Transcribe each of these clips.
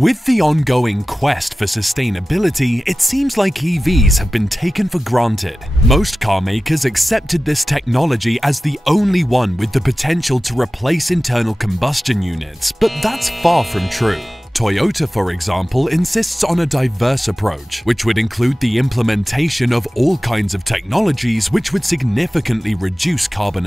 With the ongoing quest for sustainability, it seems like EVs have been taken for granted. Most car makers accepted this technology as the only one with the potential to replace internal combustion units, but that's far from true. Toyota, for example, insists on a diverse approach, which would include the implementation of all kinds of technologies which would significantly reduce carbon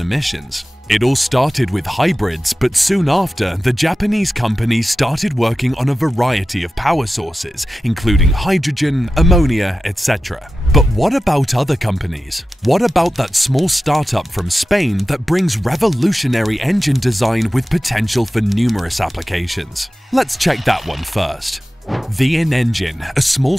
emissions. It all started with hybrids, but soon after, the Japanese companies started working on a variety of power sources, including hydrogen, ammonia, etc. But what about other companies? What about that small startup from Spain that brings revolutionary engine design with potential for numerous applications? Let's check that one first. INNengine, a small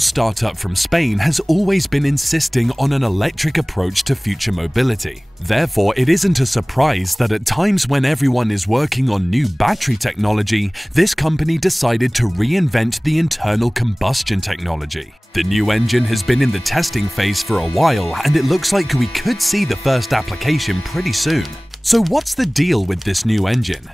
startup from Spain, has always been insisting on an electric approach to future mobility. Therefore, it isn't a surprise that at times when everyone is working on new battery technology, this company decided to reinvent the internal combustion technology. The new engine has been in the testing phase for a while, and it looks like we could see the first application pretty soon. So what's the deal with this new engine?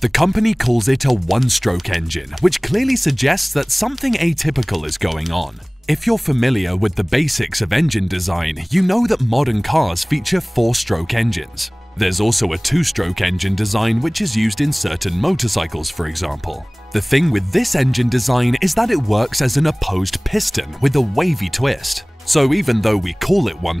The company calls it a one-stroke engine, which clearly suggests that something atypical is going on. If you're familiar with the basics of engine design, you know that modern cars feature four-stroke engines. There's also a two-stroke engine design which is used in certain motorcycles, for example. The thing with this engine design is that it works as an opposed piston with a wavy twist. So even though we call it one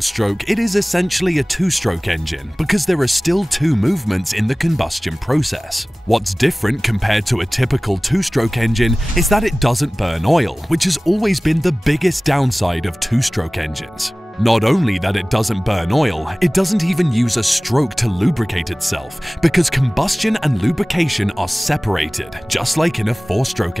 stroke, it is essentially a two-stroke engine because there are still two movements in the combustion process. What's different compared to a typical two-stroke engine is that it doesn't burn oil, which has always been the biggest downside of two-stroke engines. Not only that it doesn't burn oil, it doesn't even use a stroke to lubricate itself because combustion and lubrication are separated, just like in a four-stroke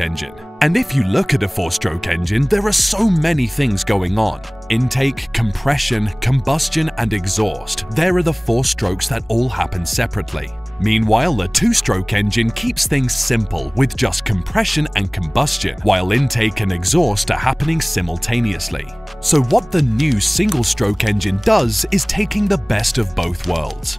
engine. And if you look at a four-stroke engine, there are so many things going on. Intake, compression, combustion, and exhaust. There are the four strokes that all happen separately. Meanwhile, the two-stroke engine keeps things simple with just compression and combustion, while intake and exhaust are happening simultaneously. So what the new single-stroke engine does is taking the best of both worlds.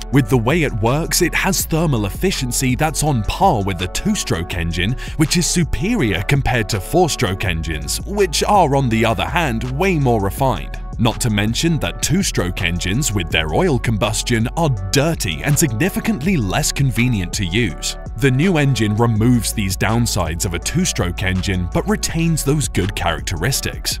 With the way it works, it has thermal efficiency that's on par with the two-stroke engine, which is superior compared to four-stroke engines, which are on the other hand way more refined. Not to mention that two-stroke engines with their oil combustion are dirty and significantly less convenient to use. The new engine removes these downsides of a two-stroke engine but retains those good characteristics.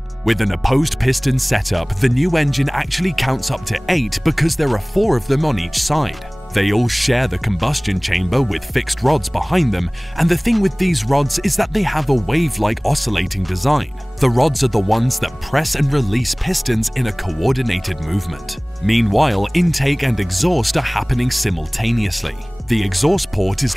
With an opposed piston setup, the new engine actually counts up to 8 because there are 4 of them on each side. They all share the combustion chamber with fixed rods behind them, and the thing with these rods is that they have a wave-like oscillating design. The rods are the ones that press and release pistons in a coordinated movement. Meanwhile, intake and exhaust are happening simultaneously. The exhaust port is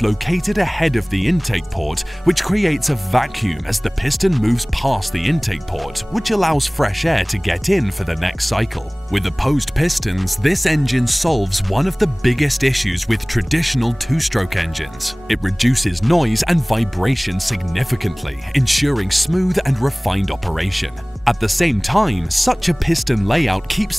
located ahead of the intake port, which creates a vacuum as the piston moves past the intake port, which allows fresh air to get in for the next cycle. With opposed pistons, this engine solves one of the biggest issues with traditional two-stroke engines. It reduces noise and vibration significantly, ensuring smooth and refined operation. At the same time, such a piston layout keeps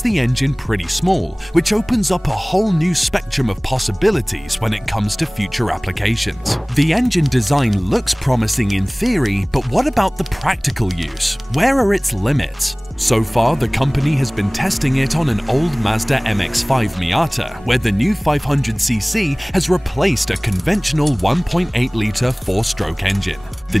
the engine pretty small, which opens up a whole new spectrum of possibilities when it comes to future applications. The engine design looks promising in theory, but what about the practical use? Where are its limits? So far, the company has been testing it on an old Mazda MX-5 Miata, where the new 500cc has replaced a conventional 1.8-litre four-stroke engine. The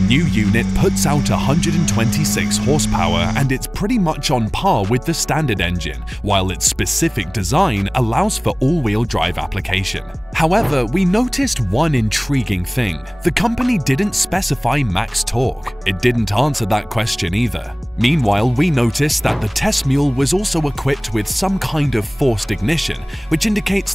new unit puts out 126 horsepower and it's pretty much on par with the standard engine, while its specific design allows for all-wheel drive application. However, we noticed one intriguing thing. The company didn't specify max torque. It didn't answer that question either. Meanwhile, we noticed that the test mule was also equipped with some kind of forced ignition, which indicates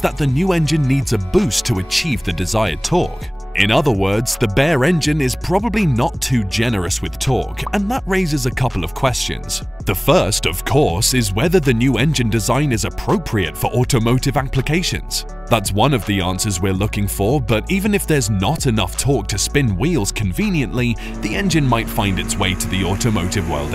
that the new engine needs a boost to achieve the desired torque. In other words, the bare engine is probably not too generous with torque, and that raises a couple of questions. The first, of course, is whether the new engine design is appropriate for automotive applications. That's one of the answers we're looking for, but even if there's not enough torque to spin wheels conveniently, the engine might find its way to the automotive world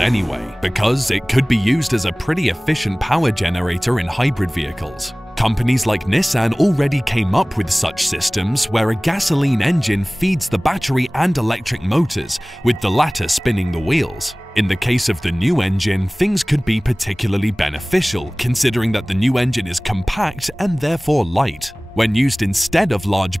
anyway, because it could be used as a pretty efficient power generator in hybrid vehicles. Companies like Nissan already came up with such systems where a gasoline engine feeds the battery and electric motors, with the latter spinning the wheels. In the case of the new engine, things could be particularly beneficial considering that the new engine is compact and therefore light. When used instead of large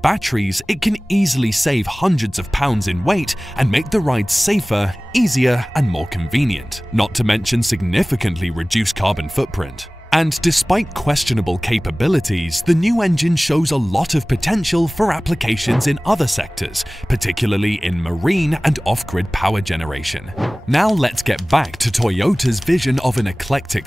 batteries, it can easily save hundreds of pounds in weight and make the ride safer, easier and more convenient, not to mention significantly reduce carbon footprint. And despite questionable capabilities, the new engine shows a lot of potential for applications in other sectors, particularly in marine and off-grid power generation. Now let's get back to Toyota's vision of an eclectic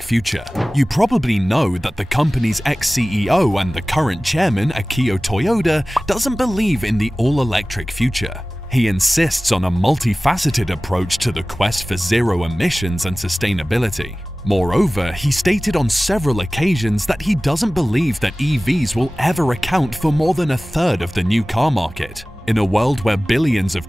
future. You probably know that the company's ex-CEO and the current chairman, Akio Toyoda, doesn't believe in the all-electric future. He insists on a multifaceted approach to the quest for zero emissions and sustainability. Moreover, he stated on several occasions that he doesn't believe that EVs will ever account for more than a third of the new car market. In a world where billions of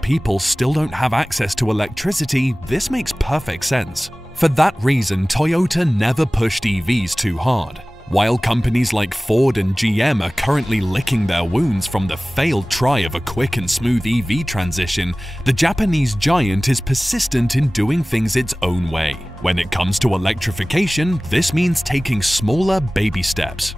people still don't have access to electricity, this makes perfect sense. For that reason, Toyota never pushed EVs too hard. While companies like Ford and GM are currently licking their wounds from the failed try of a quick and smooth EV transition, the Japanese giant is persistent in doing things its own way. When it comes to electrification, this means taking smaller baby steps.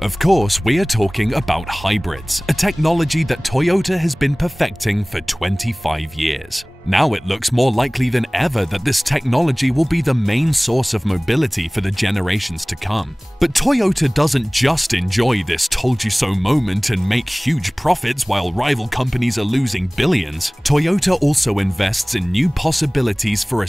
Of course, we are talking about hybrids, a technology that Toyota has been perfecting for 25 years. Now it looks more likely than ever that this technology will be the main source of mobility for the generations to come. But Toyota doesn't just enjoy this told you so moment and make huge profits while rival companies are losing billions. Toyota also invests in new possibilities for a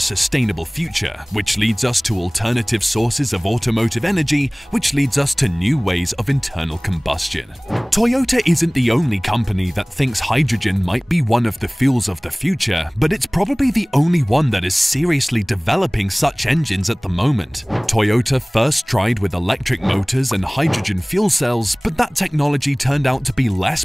sustainable future, which leads us to alternative sources of automotive energy, which leads us to new ways of internal combustion. Toyota isn't the only company that thinks hydrogen might be one of the fuels of the future, but it's probably the only one that is seriously developing such engines at the moment. Toyota first tried with electric motors and hydrogen fuel cells, but that technology turned out to be less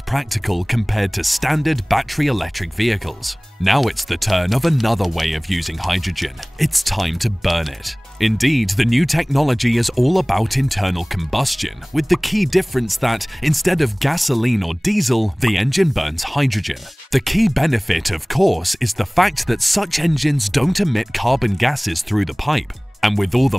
practical compared to standard battery electric vehicles. Now it's the turn of another way of using hydrogen. It's time to burn it. Indeed, the new technology is all about internal combustion, with the key difference that instead of gasoline or diesel, the engine burns hydrogen. The key benefit, of course, is the fact that such engines don't emit carbon gases through the pipe. And with all the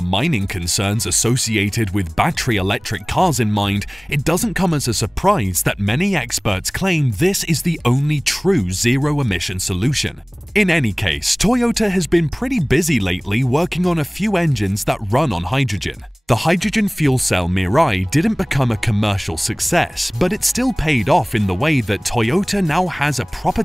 mining concerns associated with battery electric cars in mind, it doesn't come as a surprise that many experts claim this is the only true zero-emission solution. In any case, Toyota has been pretty busy lately working on a few engines that run on hydrogen. The hydrogen fuel cell Mirai didn't become a commercial success, but it still paid off in the way that Toyota now has a proper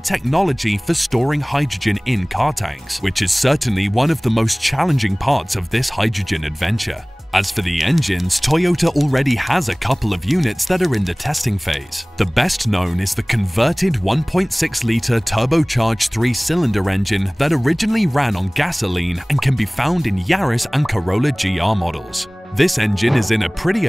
technology for storing hydrogen in car tanks, which is certainly one of the most challenging parts of this hydrogen adventure. As for the engines, Toyota already has a couple of units that are in the testing phase. The best known is the converted 1.6-litre turbocharged 3-cylinder engine that originally ran on gasoline and can be found in Yaris and Corolla GR models. This engine is in a pretty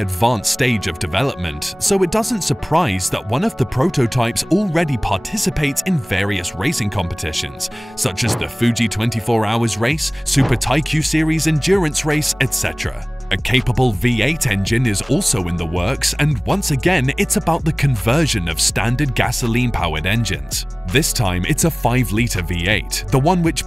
advanced stage of development, so it doesn't surprise that one of the prototypes already participates in various racing competitions, such as the Fuji 24 Hours Race, Super Taikyu Series Endurance Race, etc. A capable V8 engine is also in the works and once again it's about the conversion of standard gasoline-powered engines. This time it's a 5-litre V8, the one which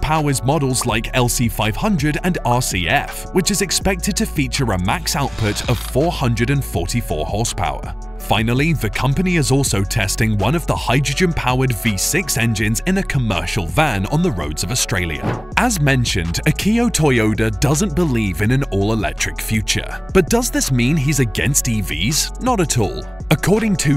powers models like LC500 and RCF, which is expected to feature a max output of 444 horsepower. Finally, the company is also testing one of the hydrogen-powered V6 engines in a commercial van on the roads of Australia. As mentioned, Akio Toyoda doesn't believe in an all-electric future. But does this mean he's against EVs? Not at all. According to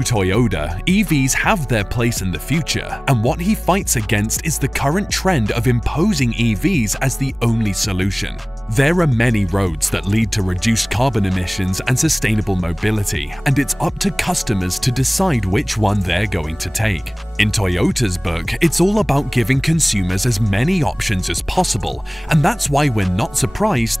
Toyota, EVs have their place in the future, and what he fights against is the current trend of imposing EVs as the only solution. There are many roads that lead to reduced carbon emissions and sustainable mobility, and it's up to customers to decide which one they're going to take. In Toyota's book, it's all about giving consumers as many options as possible, and that's why we're not surprised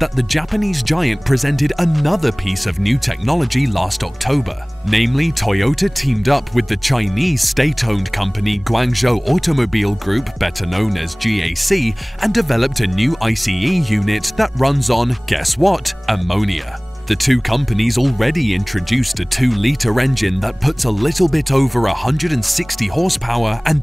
that the Japanese giant presented another piece of new technology last October. Namely, Toyota teamed up with the Chinese state-owned company Guangzhou Automobile Group, better known as GAC, and developed a new ICE unit that runs on, guess what, ammonia. The two companies already introduced a 2-litre engine that puts a little bit over 160 horsepower and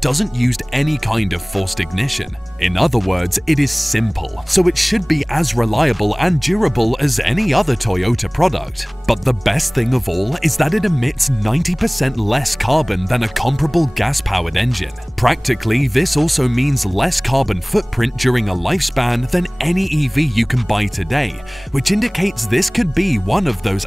doesn't use any kind of forced ignition. In other words, it is simple, so it should be as reliable and durable as any other Toyota product. But the best thing of all is that it emits 90% less carbon than a comparable gas-powered engine. Practically, this also means less carbon footprint during a lifespan than any EV you can buy today, which indicates this could be one of those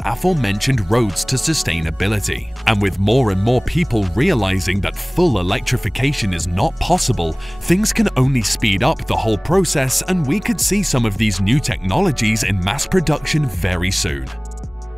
aforementioned roads to sustainability. And with more and more people realizing that full electrification is not possible, things can only speed up the whole process and we could see some of these new technologies in mass production very soon.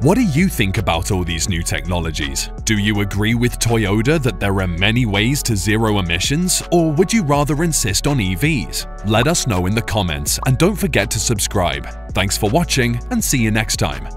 What do you think about all these new technologies? Do you agree with Toyota that there are many ways to zero emissions, or would you rather insist on EVs? Let us know in the comments and don't forget to subscribe. Thanks for watching and see you next time.